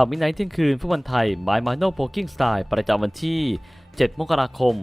ข่าวมินไนท์เที่ยงคืนฟุตบอลไทยบายมาโนโปกิ้งสไตล์ประจำวันที่ 7 มกราคม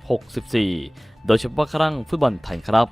2564 โดยเฉพาะครั้งฟุตบอลไทยครับ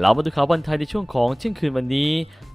เรามาดูข่าวบอลไทยในช่วงของเที่ยงคืนวันนี้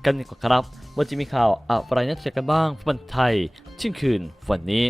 กันดีกว่าครับ ว่าจะมีข่าวอะไรน่าจะกันบ้างฟุตบอลไทยเที่ยงคืนวันนี้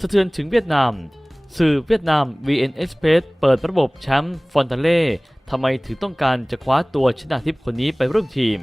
สะเทือนถึงเวียดนาม สื่อเวียดนาม VN Express เปิดระบบแชมป์ฟอนตาเล่ทำไมถึงต้องการจะคว้าตัวชนาทิพย์คนนี้ไปร่วมทีม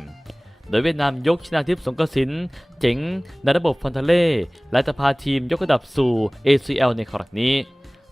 โดยเวียดนามยกชนาทิพย์สงกระสินเจ๋งในระบบฟอนตาเล่และจะพาทีมยกระดับสู่ ACL ในครั้งนี้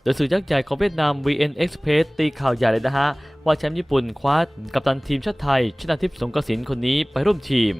โดยสื่อยักษ์ใหญ่ของเวียดนาม VN Express ตีข่าวใหญ่เลยนะฮะ ว่าแชมป์ญี่ปุ่นคว้ากัปตันทีมชาติไทยชนาทิพย์สงกระสินคนนี้ไปร่วมทีม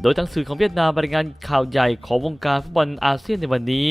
โดยทางสื่อของเวียดนามรายงานข่าวใหญ่ของวงการฟุตบอลอาเซียนในวันนี้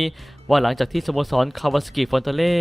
ว่าหลังจากที่สโมสรคาวาสกิฟอนเตเล่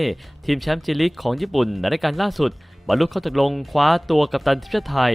ทีมแชมป์จีลีกของญี่ปุ่นในรายการล่าสุดบรรลุข้อตกลงคว้าตัวกัปตันทีมชาติไทย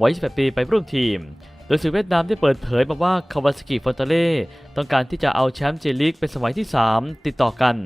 วัย28ปีไปร่วมทีม โดยสื่อเวียดนามได้เปิดเผยมาว่าคาวาสกิฟอนเตเล่ต้องการที่จะเอาแชมป์เจลีกเป็นสมัยที่ 3 ติดต่อกัน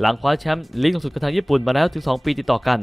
หลังคว้าแชมป์ลีกสูงสุดกับทางญี่ปุ่นมาแล้วถึง 2 ปีติดต่อกัน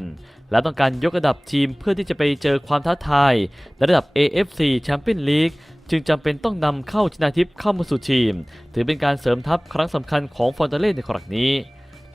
และต้องการยกระดับทีมเพื่อที่จะไปเจอความท้าทายในระดับ AFC Champions League จึงจำเป็นต้องนำเข้าชนาทิพย์เข้ามาสู่ทีม ถือเป็นการเสริมทัพครั้งสำคัญของฟอนเตเล่ในครั้งนี้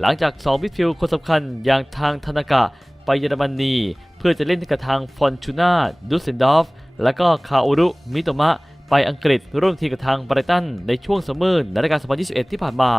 หลังจาก2มิดฟิลด์คนสำคัญอย่างทางธนากะไปเยอรมนีเพื่อจะเล่นกับทางฟอนชูน่าดูเซนดอฟ และก็คาโอรุมิโตมะไปอังกฤษร่วมทีมกับทางไบรตันในช่วงสมืนในรายการ 2021 ที่ผ่านมา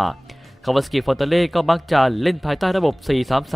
คาวาสกิฟอนเตเล่ก็มักจะเล่นภายใต้ระบบ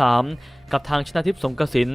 4-3-3 กับทางชนาทิพย์สงกสิน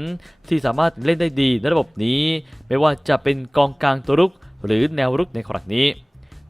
ที่สามารถเล่นได้ดีในระบบนี้ ไม่ว่าจะเป็นกองกลางตัวรุกหรือแนวรุกในครั้งนี้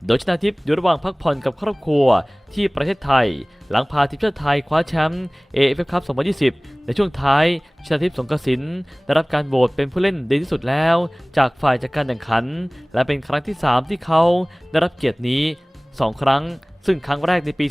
โดยชนาทิพย์อยู่ระหว่างพักผ่อนกับครอบครัวที่ประเทศไทย หลังพาทีมชาติไทยคว้าแชมป์ AFF Cup 2020 ในช่วงท้ายชนาทิพย์สงกระสินได้รับการโหวตเป็นผู้เล่นดีที่สุดแล้ว จากฝ่ายจัดการแข่งขัน และเป็นครั้งที่ 3 ที่เขาได้รับเกียรตินี้ 2 ครั้ง ซึ่งครั้งแรกในปี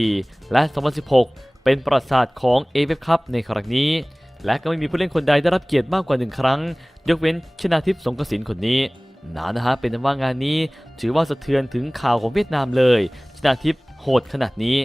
2014 และ 2016 เป็นประวัติศาสตร์ของ AFF Cup ในครั้งนี้ และก็ไม่มีผู้เล่นคนใดได้รับเกียรติมากกว่า 1 ครั้ง ยกเว้นชนาทิพย์สงกระสินคนนี้ หนานะฮะเป็นว่างานนี้ ถือว่าสะเทือนถึงข่าวของเวียดนามเลยชนาทิพย์โหดขนาดนี้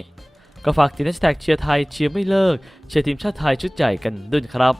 ก็ฝากทีมแฮชแท็กเชียร์ไทยเชียร์ไม่เลิกเชียร์ทีมชาติไทยชุดใหญ่กันด้วยนครับ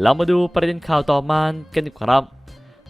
เรามาดูประเด็นข่าวต่อมากันดีกว่าครับ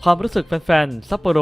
ความรู้สึกแฟนๆซัปโปโร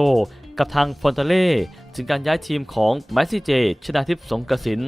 กับทางฟอนเตเล่ถึงการย้ายทีมของแมสซี่เจชนาทิพย์สงกระสิน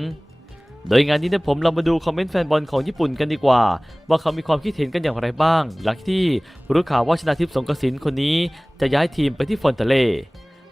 โดยงานนี้เนี่ยผมเรามาดูคอมเมนต์แฟนบอลของญี่ปุ่นกันดีกว่า ว่าเขามีความคิดเห็นกันอย่างไรบ้าง หลังที่รู้ข่าวว่าชนาทิพย์สงกระสินคนนี้จะย้ายทีมไปที่ฟอนเตเล่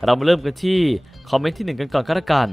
เรามาเริ่มกันที่คอมเมนต์ที่หนึ่งกันก่อนก็แล้วกัน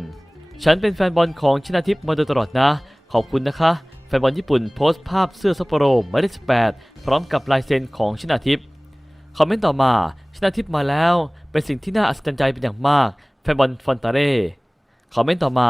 ฉันเป็นแฟนบอลของชนาทิพย์มาโดยตลอดนะ ขอบคุณนะคะ แฟนบอลญี่ปุ่นโพสต์ภาพเสื้อซัปโปโรหมายเลข18 พร้อมกับลายเซ็นของชนาทิพย์คอมเมนต์ต่อมาชนาทิพย์มาแล้ว เป็นสิ่งที่น่าอัศจรรย์ใจเป็นอย่างมาก แฟนบอลฟอนตาเร่คอมเมนต์ต่อมา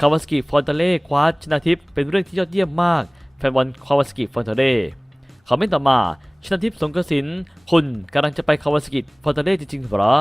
คาวาสกิฟอนตเล่คว้าชนาทิพย์เป็นเรื่องที่ยอดเยี่ยมมาก แฟนบอลคาวาสกิฟอนตเล่คอมเมนต์ต่อมาชนาทิพย์สงกระสินคุณกำลังจะไปคาวาสกิฟอนตเล่จริงๆหรอ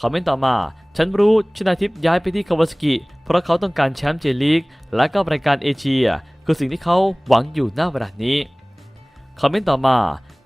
คอมเมนต์ต่อมา ฉันรู้ชนาทิพย์ย้ายไปที่คาวาสกิ เพราะเขาต้องการแชมป์เจลีก และก็รายการเอเชีย คือสิ่งที่เขาหวังอยู่หน้าเวลานี้ คอมเมนต์ต่อมา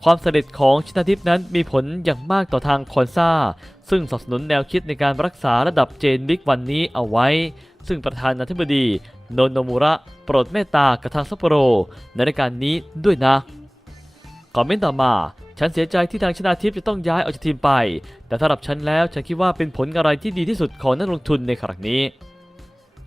ความสำเร็จของชนาทิพย์นั้นมีผลอย่างมากต่อทางคอนซาซึ่งสนับสนุนแนวคิดในการรักษาระดับเจนบิกวันนี้เอาไว้ ซึ่งประธานาธิบดีโนโนมุระโปรดเมตตากับทางซัปโปโรในรายการนี้ด้วยนะ คอมเมนต์ต่อมา ฉันเสียใจที่ทางชนาทิพย์จะต้องย้ายออกจากทีมไป แต่สำหรับฉันแล้วฉันคิดว่าเป็นผลอะไรที่ดีที่สุดของนักลงทุนในครั้งนี้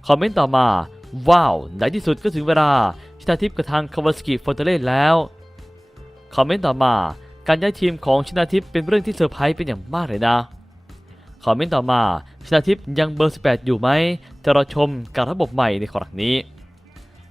คอมเมนต์ต่อมา ว้าวในที่สุดก็ถึงเวลาชนาทิพย์กับทางคาวาสกิฟอนเตเล่แล้ว คอมเมนต์ต่อมา การย้ายทีมของชนาทิพย์เป็นเรื่องที่เซอร์ไพรส์เป็นอย่างมากเลยนะ คอมเมนต์ต่อมาชนาทิพย์ยังเบอร์ 18 อยู่ไหมจะรอชมการระบบใหม่ในครั้งนี้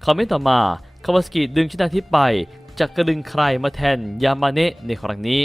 คอมเมนต์ต่อมาคาวาสกิดึงชนาทิพย์ไปจากกระดึงใครมาแทนยามาเนะในครั้งนี้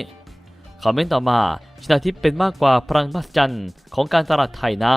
คอมเมนต์ต่อมาชนาทิพย์เป็นมากกว่าพลังมัศจรรย์ของการตลาดไทยนะ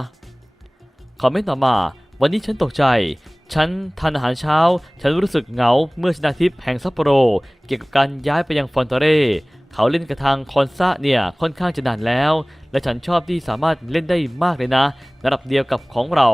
คอมเมนต์ต่อมา วันนี้ฉันตกใจ ฉันทานอาหารเช้า ฉันรู้สึกเหงาเมื่อชนาทิพย์แห่งซัปโปโร เกี่ยวกับการย้ายไปยังฟอนเตเร่เขาเล่นกับทางคอนซาเนี่ยค่อนข้างจะนานแล้ว และฉันชอบที่สามารถเล่นได้มากเลยนะระดับเดียวกับของเรา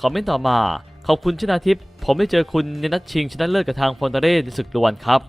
คอมเมนต์ต่อมา ขอบคุณชนาทิพย์ผมได้เจอคุณในนัดชิงชนะเลิศกับทางฟอนเตเร่ในศึกดวลครับ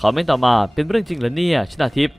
คอมเมนต์ต่อมาเป็นเรื่องจริงเหรอเนี่ยชนาทิพย์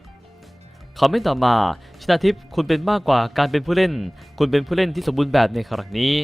คอมเมนต์ต่อมาชนาทิพย์คุณเป็นมากกว่าการเป็นผู้เล่น คุณเป็นผู้เล่นที่สมบูรณ์แบบในครั้งนี้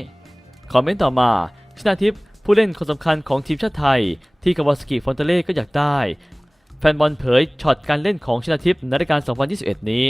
คอมเมนต์ต่อมา ชนาทิพย์ผู้เล่นคนสำคัญของทีมชาติไทย ที่กาวาสกิฟอนเตเล่ก็อยากได้ แฟนบอลเผยช็อตการเล่นของชนาทิพย์ในรายการ 2021 นี้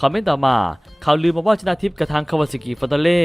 คอมเมนต์ต่อมาข่าวลือมาว่าชนะทิพย์กระทางคาวาสกิฟ o ตเล่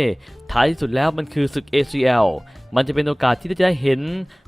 ท้ายที่สุดแล้วมันคือศึก ACL มันจะเป็นโอกาสที่จะได้เห็น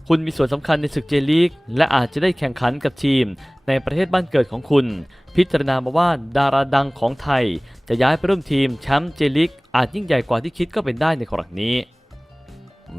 คุณมีส่วนสำคัญในศึกเจลีก และอาจจะได้แข่งขันกับทีม ในประเทศบ้านเกิดของคุณ พิจารณามาว่าดาราดังของไทย จะย้ายไปร่วมทีมแชมป์เจลีก อาจยิ่งใหญ่กว่าที่คิดก็เป็นได้ในครั้งนี้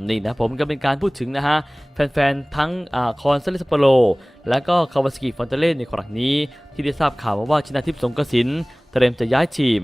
นี่นะผมก็เป็นการพูดถึงนะฮะ แฟนๆ ทั้งอคอนเซเลสโปโลและก็คาวาสกิฟอนเตเล่ในครั้งนี้ ที่ได้ทราบข่าวมาว่าชนะทิพย์สงกสินเตรียมจะย้ายทีม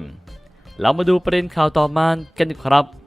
เรามาดูประเด็นข่าวต่อมากันดีครับ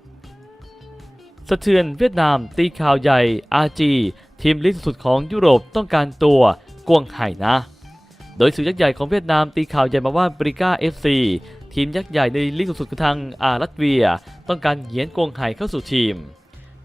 สะเทือนเวียดนามตีข่าวใหญ่ RG ทีมลีกสุดของยุโรปต้องการตัวกวงไห่นะ โดยสื่อยักษ์ใหญ่ของเวียดนามตีข่าวใหญ่มาว่าบริก้า FC ทีมยักษ์ใหญ่ในลีกสุดของทางอารัตเวีย ต้องการเหยียนกวงไห่เข้าสู่ทีม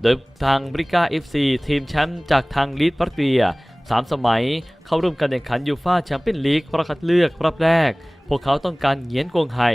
โดยทางบริก้า FC ทีมแชมป์จากทางลีดรัตเวีย3สมัย เข้าร่วมการแข่งขันยูฟาแชมเปี้ยนลีกรอบคัดเลือกรอบแรก พวกเขาต้องการเหยียนกวงไห่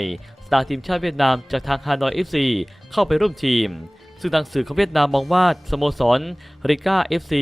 สตาร์ทีมชาติเวียดนามจากทางฮานอย FC เข้าไปร่วมทีม ซึ่งทางสื่อของเวียดนามมองว่าสโมสรริก้า FC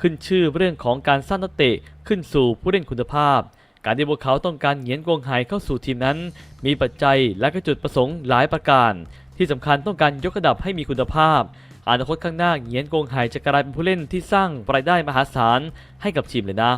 ขึ้นชื่อเรื่องของการสร้างนักเตะขึ้นสู่ผู้เล่นคุณภาพ การที่พวกเขาต้องการเหยียนกงไห่เข้าสู่ทีมนั้น มีปัจจัยและก็จุดประสงค์หลายประการ ที่สำคัญต้องการยกระดับให้มีคุณภาพอนาคตข้างหน้าเหงียนกงไห่จะกลายเป็นผู้เล่นที่สร้างรายได้มหาศาลให้กับทีมเลยนะ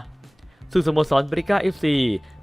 ซึ่งสโมสรบริก้า FC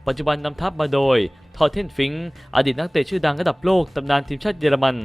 ปัจจุบันนำทัพมาโดยทอร์เทนฟิงค์อดีตนักเตะชื่อดังระดับโลกตำนานทีมชาติเยอรมัน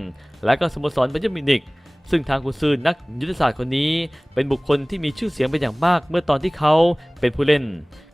และก็สโมสรบัเยิร์นมิวนิก ซึ่งทางกุซือนักยุทธศาสตร์คนนี้ เป็นบุคคลที่มีชื่อเสียงเป็นอย่างมากเมื่อตอนที่เขาเป็นผู้เล่น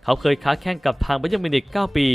เขาเคยค้าแข่งกับทางบัเยิร์นมิวนิก9ปี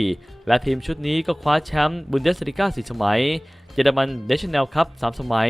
และทีมชุดนี้ก็คว้าแชมป์บุนเดสลิก้า4สมัย เยอรมันเนชั่นแนลคัพ3สมัย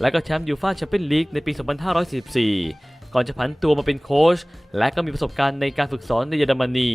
และก็แชมป์ยูฟ่าแชมเปี้ยนลีกในปี 2544 ก่อนจะผันตัวมาเป็นโค้ชและก็มีประสบการณ์ในการฝึกสอนในเยอรมนี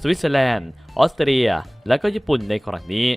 สวิตเซอร์แลนด์ ออสเตรีย และก็ญี่ปุ่นในครั้งนี้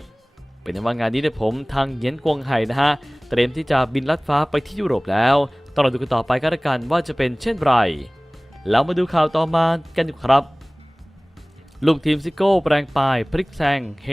เป็นว่างานนี้เนี่ยผมทางเยียนกวงไห่นะฮะเตรียมที่จะบินลัดฟ้าไปที่ยุโรปแล้วต้องรอดูกันต่อไปก็แล้วกันว่าจะเป็นเช่นไรแล้วมาดูข่าวต่อมากันดีกว่าครับ ลูกทีมซิโก้แปลงปลายพลิกแซงเฮ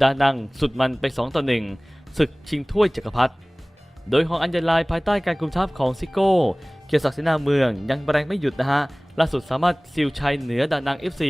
ดานัง สุดมันไป 2 ต่อ 1 ศึกชิงถ้วยจักรพรรดิโดยของอันเดรไลน์ภายใต้การกุมทัพของซิโก้ เกียรติศักดิ์เสนาเมืองยังแปรงไม่หยุดนะฮะ ล่าสุดสามารถซิลชัยเหนือดานัง FC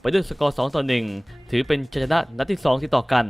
ไปด้วยสกอร์ 2 ต่อ 1 ถือเป็นชัยชนะนัดที่ 2 ที่ต่อกัน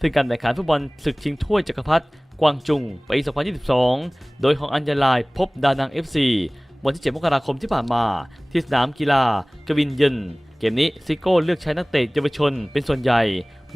ถึงการแข่งขันฟุตบอลศึกชิงถ้วยจักรพรรดิกวางจุงปี2022 โดยของอันเดรไลน์พบดานัง FC วันที่ 7 มกราคมที่ผ่านมา ที่สนามกีฬากวินเยนเกมนี้ซิโก้เลือกใช้นักเตะเยาวชนเป็นส่วนใหญ่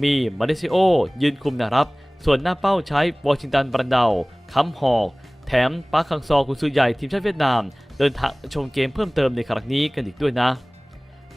มีมาเดซิโอ ยืนคุมแนวรับ ส่วนหน้าเป้าใช้วอชิงตันบรันเดาคัมฮอก แถมปาคคังซอกุนซือใหญ่ทีมชาติเวียดนาม เดินทางชมเกมเพิ่มเติมในครั้งนี้กันอีกด้วยนะ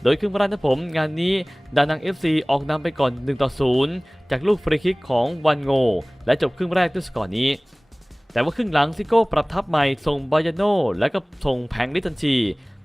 โดยครึ่งแรกนะผมงานนี้ดานัง FC ออกนำไปก่อน1ต่อ0จากลูกฟรีคิกของวันโง และจบครึ่งแรกด้วยสกอร์นี้ แต่ว่าครึ่งหลังซิโก้ปรับทัพใหม่ส่งบายาโนและก็ส่งแผงลิทันชี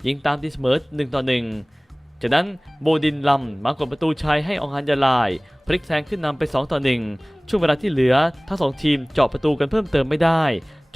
ยิงตามตีเสมอ1ต่อ1จากนั้นโบดินลำมากดประตูชัยให้องฮันยาลาย พลิกแซงขึ้นนำไป2ต่อ1ช่วงเวลาที่เหลือทั้งสองทีมเจาะประตูกันเพิ่มเติมไม่ได้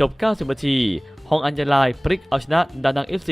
จบ 90นาทีฮองอันยาลายพลิกเอาชนะดานัง FC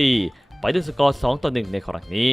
ไปด้วยสกอร์2ต่อ1ในครั้งนี้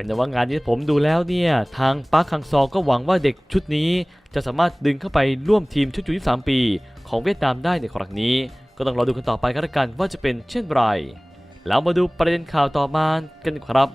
เป็นแต่ว่างานนี้ผมดูแล้วเนี่ยทางปาร์คคังซอก็หวังว่าเด็กชุดนี้จะสามารถดึงเข้าไปร่วมทีมชุดยู23ปี ของเวียดนามได้ในครั้งนี้ ก็ต้องรอดูกันต่อไปกันละกันว่าจะเป็นเช่นไรแล้วมาดูประเด็นข่าวต่อมากันครับ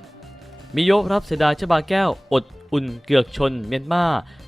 มิโยรับเสดาชบาแก้วอดอุ่นเกือกชนเมียนมา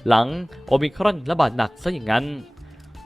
หลังโอมิครอนระบาดหนักซะอย่างนั้น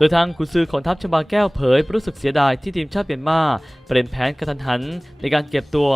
ดยทางคุณซือของทัพชบาแก้วเผยรู้สึกเสียดายที่ทีมชาติเมียนมาเปลี่ยนแผนกระทันหันในการเก็บตัว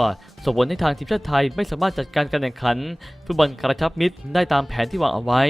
ส่งผลให้ทางทีมชาติไทยไม่สามารถจัดการการแข่งขันฟุตบอลกระชับมิตรได้ตามแผนที่วางเอาไว้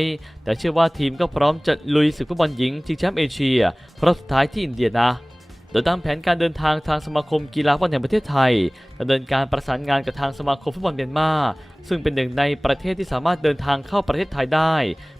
แต่เชื่อว่าทีมก็พร้อมจะลุยศึกฟุตบอลหญิงชิงแชมป์เอเชียรอบสุดท้ายที่อินเดียนะ ดยตามแผนการเดินทางทางสมาคมกีฬาฟุตบอลแห่งประเทศไทยดำเนินการประสานงานกับทางสมาคมฟุตบอลเมียนมาซึ่งเป็นหนึ่งในประเทศที่สามารถเดินทางเข้าประเทศไทยได้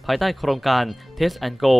ภายใต้โครงการ Test and Go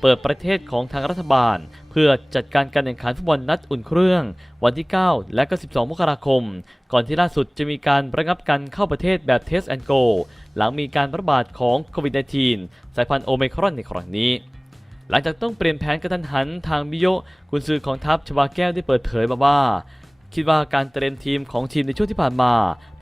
เปิดประเทศของทางรัฐบาล เพื่อจัดการการแข่งขันฟุตบอลนัดอุ่นเครื่อง วันที่ 9 และก็ 12 มกราคม ก่อนที่ล่าสุดจะมีการระงับการเข้าประเทศแบบ Test and Go หลังมีการระบาดของโควิด -19 สายพันธุ์โอไมครอนในครั้งนี้ หลังจากต้องเปลี่ยนแผนกระทันหันทางมิโยกุนซือของทัพชวาแก้วได้เปิดเผยมาว่า คิดว่าการเตรียมทีมของทีมในช่วงที่ผ่านมา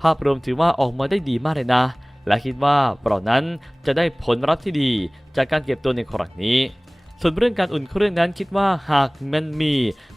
ภาพรวมถือว่าออกมาได้ดีมากเลยนะ และคิดว่าเรานั้นจะได้ผลลัพธ์ที่ดีจากการเก็บตัวในครั้งนี้ ส่วนเรื่องการอุ่นเครื่องนั้นคิดว่าหากมันมี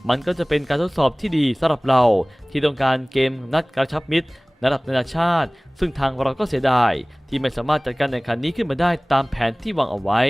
มันก็จะเป็นการทดสอบที่ดีสำหรับเรา ที่ต้องการเกมนัดกระชับมิตรระดับนานาชาติ ซึ่งทางเราก็เสียดาย ที่ไม่สามารถจัดการแข่งขันนี้ขึ้นมาได้ตามแผนที่วางเอาไว้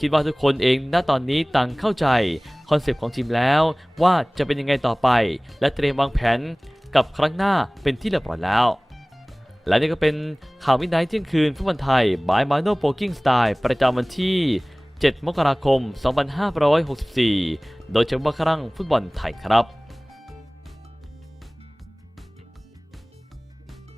คิดว่าทุกคนเองณตอนนี้ต่างเข้าใจคอนเซปต์ของทีมแล้วว่าจะเป็นยังไงต่อไป และเตรียมวางแผนกับครั้งหน้าเป็นที่เรียบร้อยแล้ว และนี่ก็เป็นข่าวมิดไนท์เที่ยงคืนฟุตบอลไทยบายมาโนโปกิ้งสไตล์ประจำวันที่ 7 มกราคม 2564 โดยเฉพาะครั้งฟุตบอลไทยครับ